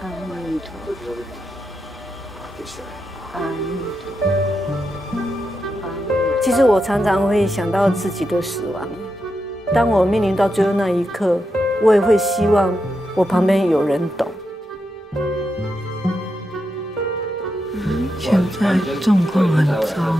陀，阿弥陀，阿弥陀。其实我常常会想到自己的死亡，当我面临到最后那一刻，我也会希望我旁边有人懂。现在状况很糟，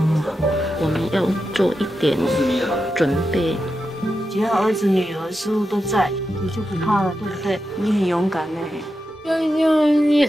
我们要做一点准备。只要儿子女儿师傅都在，你就不怕了，对不对？你很勇敢呢。求求你，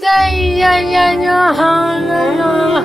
再一下下就好了。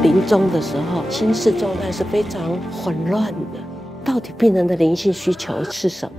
临终的时候，心事状态是非常混乱的。到底病人的灵性需求是什么？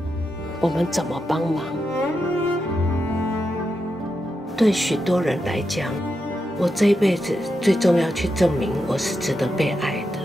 我们怎么帮忙？对许多人来讲，我这一辈子最重要去证明我是值得被爱的。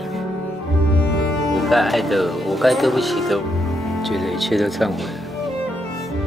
我该爱的，我该对不起的，觉得一切都忏悔了。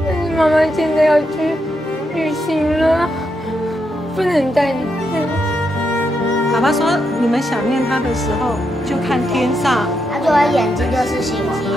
但是妈妈现在要去旅行了，不能带你去。爸爸说，你们想念他的时候，就看天上，他说眼睛就是星星。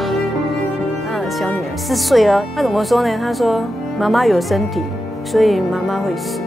嗯，小女儿四岁了，她怎么说呢？她说：“妈妈有身体。”所以妈妈会死，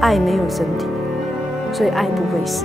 爱没有身体，所以爱不会死。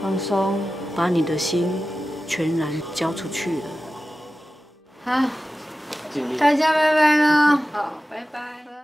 放松，把你的心全然交出去了。好，大家拜拜了。好，拜拜。